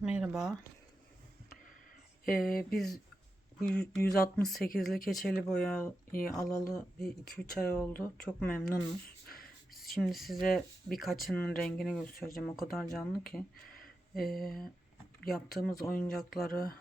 Merhaba. Ee, biz bu 168'li keçeli boyayı alalı bir 2-3 ay oldu. Çok memnunuz. Şimdi size birkaçının rengini göstereceğim. O kadar canlı ki. Ee, yaptığımız oyuncakları,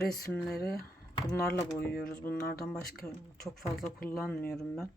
resimleri bunlarla boyuyoruz. Bunlardan başka çok fazla kullanmıyorum ben.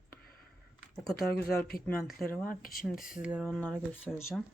O kadar güzel pigmentleri var ki şimdi sizlere onlara göstereceğim.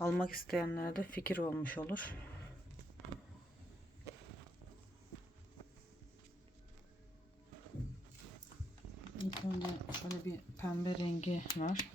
Almak isteyenlere de fikir olmuş olur. İlk önce şöyle bir pembe rengi var.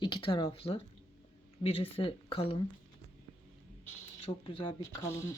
İki taraflı. Birisi kalın. Çok güzel bir kalın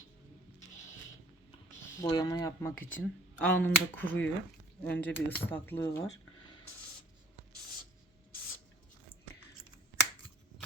boyama yapmak için. Anında kuruyor. Önce bir ıslaklığı var.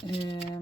Ee,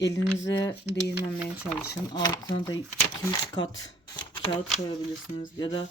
elinize değirmemeye çalışın. Altına da 2-3 kat kağıt koyabilirsiniz ya da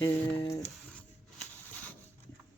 ee,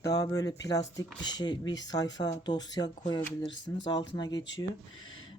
daha böyle plastik bir şey bir sayfa dosya koyabilirsiniz. Altına geçiyor.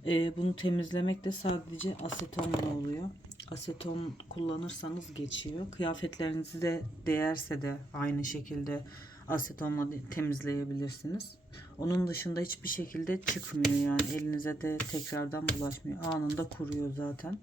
Ee, bunu temizlemek de sadece asetonla oluyor. Aseton kullanırsanız geçiyor. Kıyafetlerinizi de değerse de aynı şekilde asetonla temizleyebilirsiniz. Onun dışında hiçbir şekilde çıkmıyor yani elinize de tekrardan bulaşmıyor. Anında kuruyor zaten.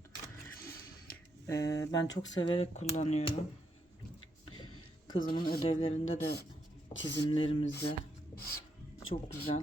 Ee, ben çok severek kullanıyorum. Kızımın ödevlerinde de çizimlerimizde çok güzel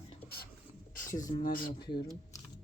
çizimler yapıyorum.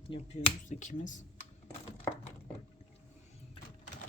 Yapıyoruz ikimiz.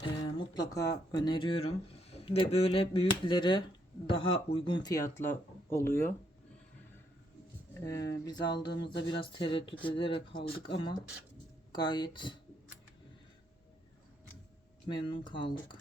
Ee, mutlaka öneriyorum. Ve böyle büyükleri daha uygun fiyatla oluyor. Ee, biz aldığımızda biraz tereddüt ederek aldık ama gayet memnun kaldık.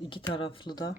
İki taraflı da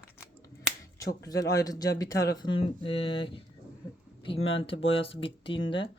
çok güzel. Ayrıca bir tarafın e, pigmenti boyası bittiğinde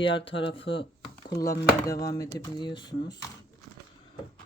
diğer tarafı kullanmaya devam edebiliyorsunuz.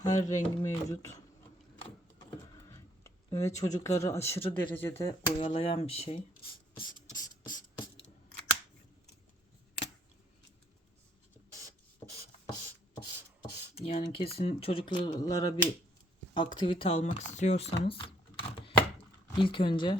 Her rengi mevcut. Ve çocukları aşırı derecede oyalayan bir şey. Yani kesin çocuklara bir aktivite almak istiyorsanız ilk önce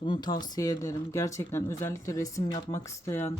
bunu tavsiye ederim. Gerçekten özellikle resim yapmak isteyen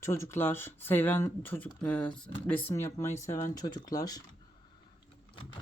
çocuklar, seven çocuk e, resim yapmayı seven çocuklar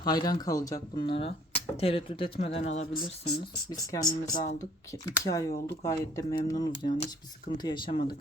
hayran kalacak bunlara. Tereddüt etmeden alabilirsiniz. Biz kendimiz aldık. iki ay oldu. Gayet de memnunuz yani. Hiçbir sıkıntı yaşamadık.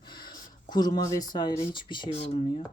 Kuruma vesaire hiçbir şey olmuyor.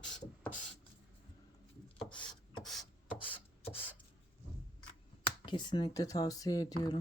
Kesinlikle tavsiye ediyorum.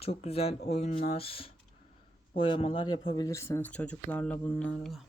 Çok güzel oyunlar, boyamalar yapabilirsiniz çocuklarla bunlarla.